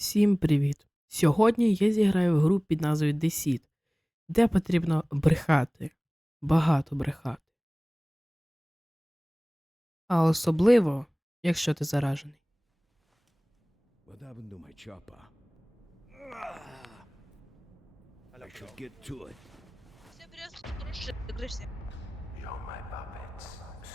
Всім привіт! Сьогодні я зіграю в гру під назвою Deceit, де потрібно брехати, багато брехати. А особливо, якщо ти заражений.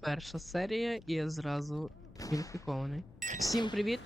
Перша серія і я зразу інфікований. Всім привіт!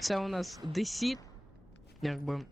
Це у нас Deceit. Якби.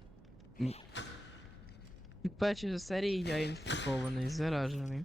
першій серії я інфікований, заражений.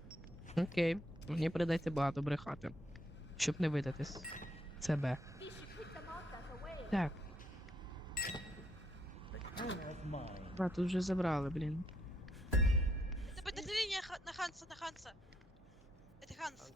Окей, мені прийдеться багато брехати, щоб не видати с- себе. Так. А, тут вже забрали, блін. Это Ха- на Ханса, на Ханса. Это Ханс.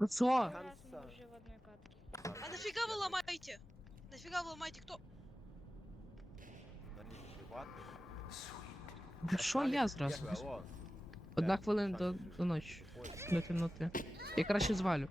Ну що? Раз мы уже в одной катке. А нафига вы ломаете? Нафига вы ломаете? Кто? Ну Що я зразу? Одна хвилина до, до ночі. До темноти. Я краще звалю.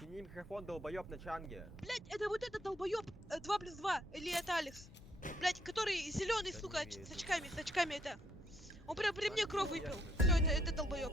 Чини микрофон, долбоёб на чанге. Блять, это вот этот долбоёб 2 плюс 2. Или это Алекс? Блять, который зеленый, сука, с очками, с очками это. Он прям при мне кровь выпил. Все, это, это долбоёб.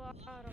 Два ара.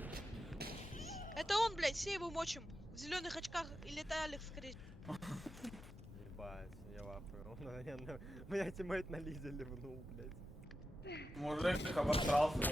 Это он, блять, все его мочим. В зеленых очках. Или это Алекс, скорее. Ебать, я вафлю. Мгновенно. Моя тиммейт на Лизе ливнул, блядь. Мужик обосрался.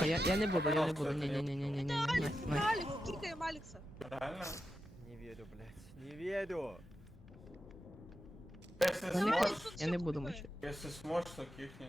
А я, я не буду, я не буду. Ні, ні, ні, ні, ні, ні, Это ні, Алекс, ні. это Алекс. Кикаем Алекса. Реально? Не верю, блядь. Не верю. Если Я не Алекс, сможешь, он Я не всё буду кикает. мочити. если сможешь, то кикни.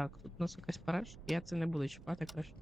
Так, тут у нас якась параш. Я це не буду чіпати краще.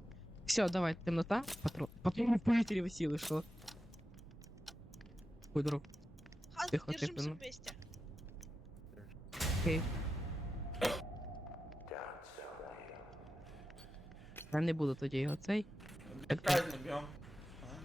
Все, давай, темнота. Патрон. Патрон в повітрі висіли, що? Ой, друг. Ханс, Тихо, тихо, ну. вместе. Окей. Я не буду тоді його цей. Так, так,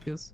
плюс.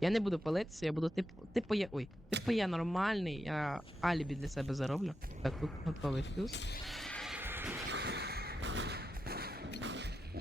Я не буду палитися, я буду типу. Типу я. Ой, типу я нормальний, я алібі для себе зароблю. Так, тут готовий фюз.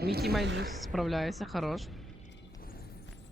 Мій тімейт справляється, хорош.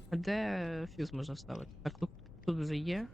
А де фюз можна вставити? Так, тут, тут вже є.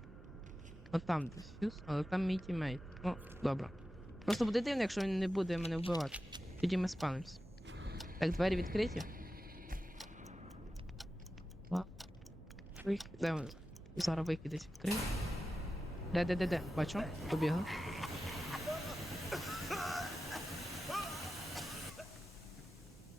От там десь фюз, але там мій тімейт. Ну, добре. Просто буде дивно, якщо він не буде мене вбивати. Тоді ми спалимось. Так, двері відкриті. Вихід. Зараз вихід десь відкрию. Де, де, де, де? Бачу? Побігла.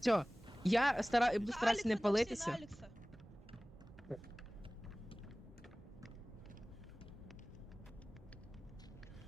Все, я стара... буду старатися не палитися.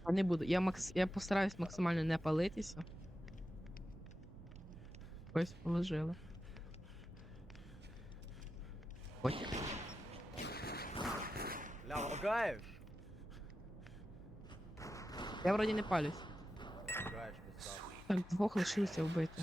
А не буду. Я макс... я постараюсь максимально не палитися. Ось положила. Ой. Ля, лагаешь? Я вроді не палюсь. Пизда. Так, двох лишилося вбити.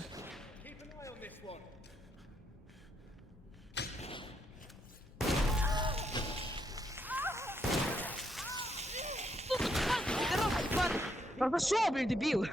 Сука, Ханс, пидорас, ебаный. Та що, блін, дебіл?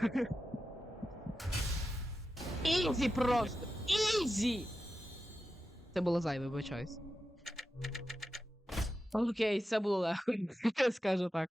Ізі просто! Ізі! Це було зайве, вибачаюсь. Окей, це було легко, скажу так.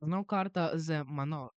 Знов карта The Manor.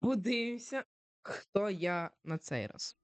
Подивимося, хто я на цей раз.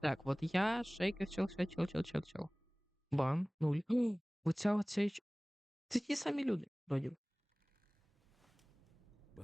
Так, от я, шейкер, чел, чел, чел, чел, чел, чел. Бан, нуль. Оця, оцей... Це ті самі люди, вроді.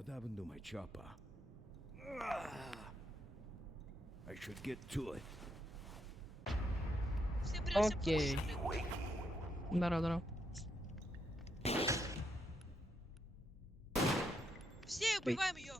би. What happened to my chopper? I should get to it. Всем привет, всем Окей. привет. Здорово, здорово. Все убиваем ее.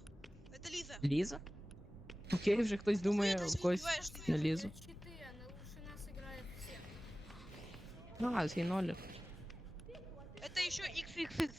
Это Лиза. Ліза? Окей, вже хтось думає, Ты у когось убиваешь на Лизу. Лізу. Читы, она лучше нас играет всех. Ну, а, цей нолик. Это еще XXX.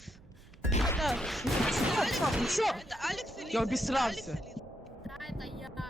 Это, это Алекс и ну Лиза. шо? Это Алекс и Лиза. Я Это обесрался. Алекс и Лиза. Да, это я. Это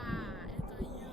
я.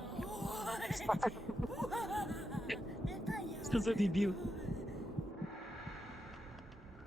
Это я. Що за дебіл?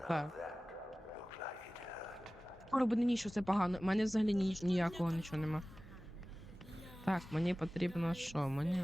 Так. Робити ні, що це погано. У мене взагалі ні, ніякого нічого нема. Так, мені потрібно що? Мені.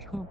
Що?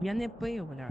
Я не пив, бля.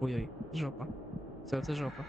Ой-ой, жопа. Все, це жопа.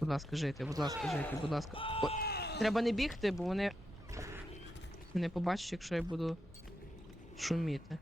Будь ласка, жити, будь ласка, жити, будь ласка. О, треба не бігти, бо вони. Не побачать, якщо я буду шуміти.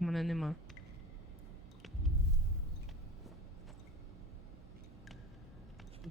У Мене нема.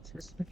Це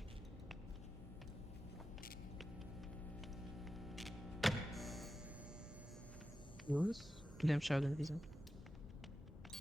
Плюс. Підемо ще один візьмемо.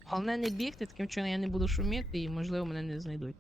Головне не бігти, таким чином я не буду шуміти і можливо мене не знайдуть.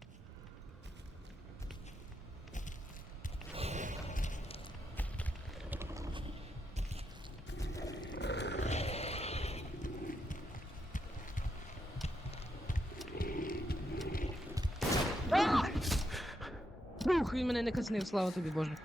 Він мене не каснив, слава тобі, Боже.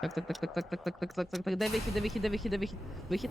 Так, так, так, так, так, так, так, так, так, так, так, де вихід, де вихід, де вихід, де вихід, вихід.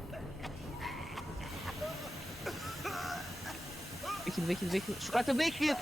Вихід, вихід, вихід. Шукати вихід!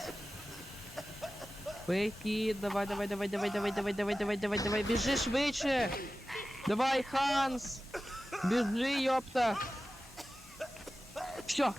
Вихід, давай, давай, давай, давай, давай, давай, давай, давай, давай, давай, біжи швидше! Давай, Ханс! Біжи, йопта! Все!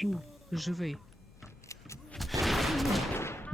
Фу, ти живий.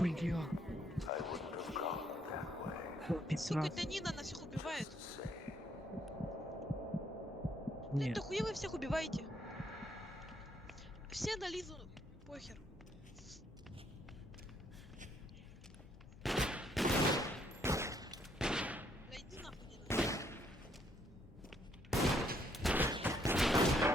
Бля. Підсрав. Сука, это Нина нас всех убивает. Ні. Это хуя вы всех убиваете? Все на Лизу похер.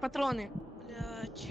Патрони. Блять.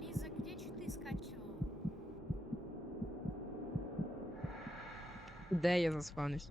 Лиза, где ты скачала? Де я заспавнюсь?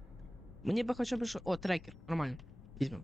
Мені би хоча б що. О, трекер, нормально. Візьмемо.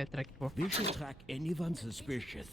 Е, трек. This will track anyone suspicious.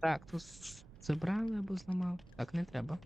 Так, тут забрали або зламав. Так, не треба.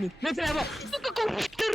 Не, не треба! Сука, комп'ютер!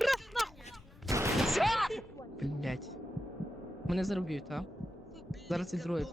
Блять. Мене заруб'ють, а? Зараз і дроїв.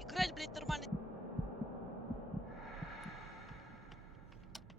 Играть, блядь, нормально.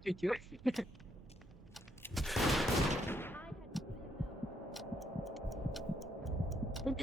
Тю-тю.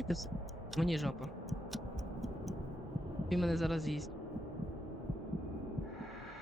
Все. Мені жопа. Він мене зараз з'їсть.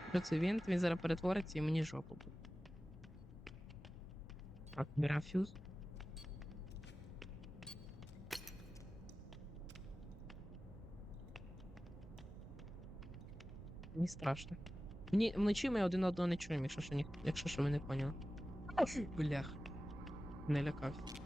Що це він? Він зараз перетвориться і мені жопу. Так, беремо фюз. Мені страшно. Мені вночі ми один одного не чуємо, якщо що, ні, якщо що ви не поняли. Блях. Не лякався.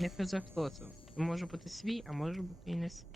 Не казав, хто це. Може бути свій, а може бути і не свій.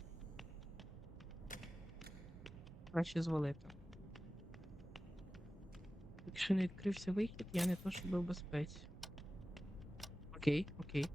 Краще звалити. Якщо не відкрився вихід, я не то щоб в безпеці. Окей, окей.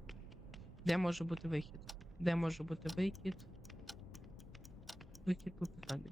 Де може бути вихід? Де може бути вихід? Вихід тут і табель.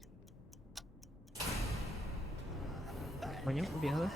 Поняв, побігли.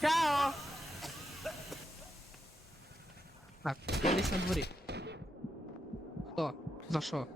Чао! Так, десь на дворі. Хто? За що?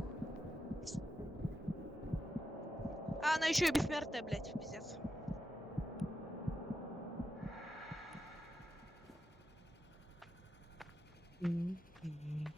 А она еще и бессмертная, блядь, пиздец.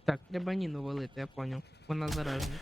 Так, треба Ніну валити, я поняв. Вона заражена.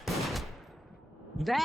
Де?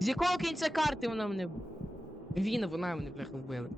З якого кінця карти вона мене. Він, вона мене бляха вбили.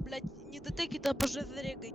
Блядь, не дотеки то боже зарегай.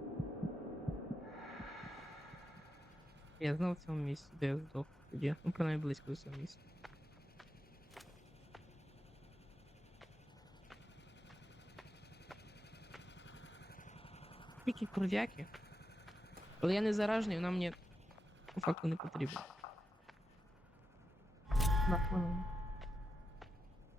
Я знав в цьому місці, де я здох тоді. Ну, принаймні близько до цього місця. Тільки кров'яки. Але я не заражений, вона мені по факту не потрібна. Нахуй.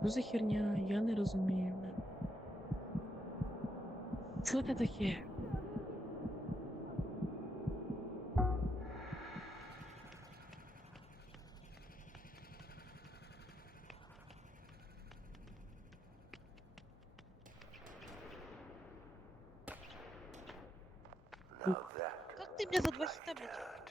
Що за херня? Я не розумію. Що це таке?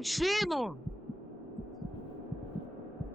Чином?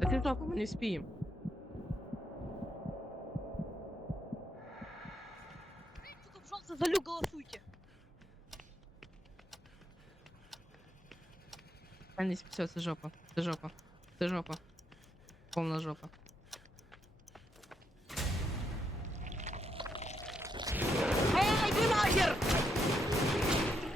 Та ти так ми не спіємо. Сука, пожалуйста, за Лю голосуйте. А не все, це жопа. Це жопа. Це жопа. Повна жопа.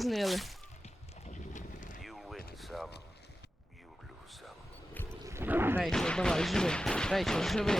Some. Рейчел, давай, живи. Рейчел, живи.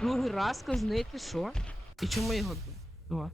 Другий раз казнити, що? І чому його два?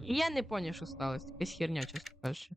Я не поняв, що сталося. Якась херня, чесно кажучи.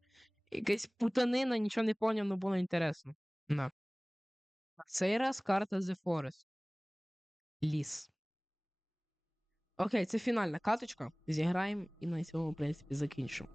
Якась путанина, нічого не поняв, але було інтересно. На. Цей раз карта The Forest. Ліс. Окей, це фінальна каточка. Зіграємо і на цьому, в принципі, закінчимо.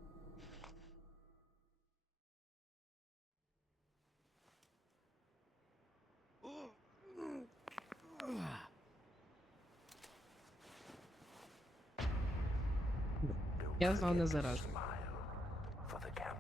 Я знав не camera.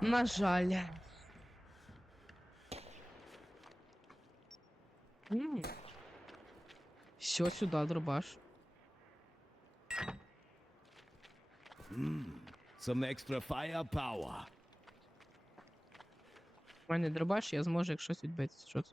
На жаль. М. Все сюди, дробаш. Some extra firepower. У мене дробаш, я зможу, як щось відбити. Що це?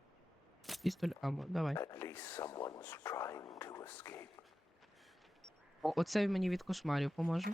Пістоль амо, давай. At least someone's trying to escape. О, оце мені від кошмарів поможе.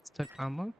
Пістоль амо.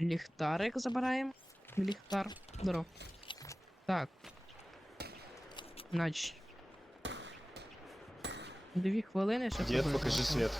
Ліхтарик забираємо. Ліхтар. Здоров. Так. Значить. Дві хвилини ще приблизно. покажи свет.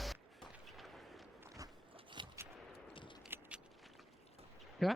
Що?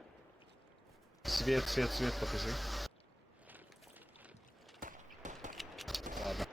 Свет, свет, свет, покажи. Ладно.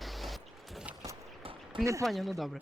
Не поняв, ну добре.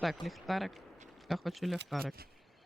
Так, ліхтарик. Я хочу ліхтарик.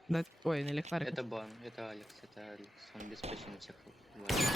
Дай... Ой, не ліхтарик. Это Бан, это Алекс, это Алекс. Он обеспечен всех. бывает.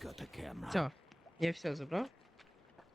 Got a camera. Все. Я все забрав.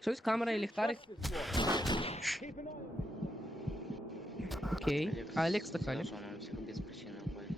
Щось камера і ліхтарик. Окей. А Алекс так Алекс. сразу он всех без причины уводит.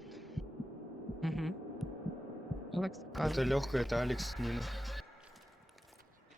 Угу. Алекс так Это каже. легкая, это Алекс Нина.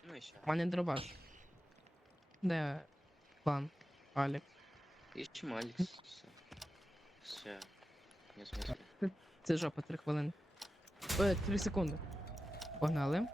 Ну еще. У мене дробаш. Де план? Алекс. Ищем Алекс. Все. Все. Не смысла. Це жопа, три хвилини. Ой, три секунди. Погнали.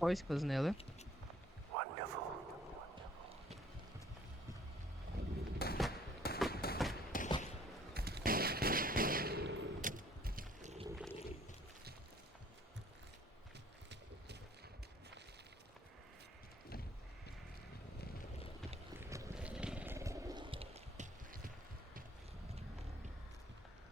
Ось казнили.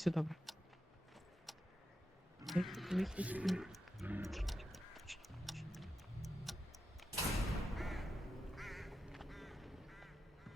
Все добре. Вихід, вихід.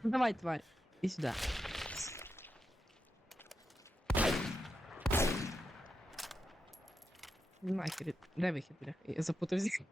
Ну давай, тварь, иди сюда. Нахер, дай вихід, бля. Я запутався.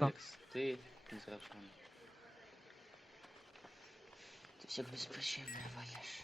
Алекс, ты не безработный. Ты всех беспрощенная валяешь.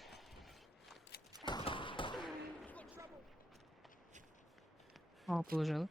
О, положил.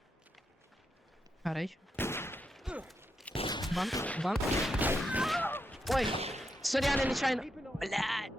Хорошо. Бан, бан. Ой, сорян, нечаянно. Блядь.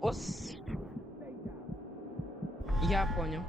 Ос. Я понял.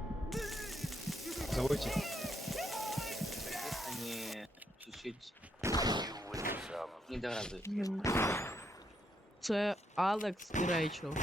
Заводите. Они чуть-чуть You недоразвиты. Це Алекс і Рейчел.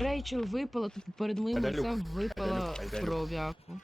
Рейчел випала, типу перед моїм Айда, Люк. лицем випала Айда, Люк. Кров'яку.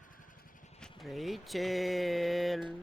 Рейчель.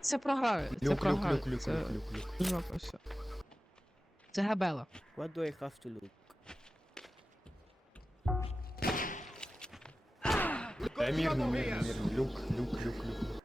Це програє. Це Люк, люк, програє. люк, люк, Це люк, люк, люк. жопа все. Це габела. What do I have to look? Да, мирный, мирный, мирный. Люк, люк, люк, люк.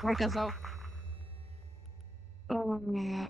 Проказав.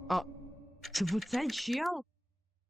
А, це ви цей чел?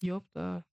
Йопта.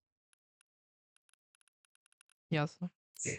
Ясно.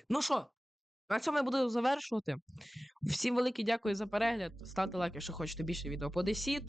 Ну що, на цьому я буду завершувати. Всім велике дякую за перегляд. Ставте лайк, якщо хочете більше відео по Десіт.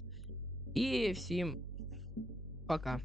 І всім пока.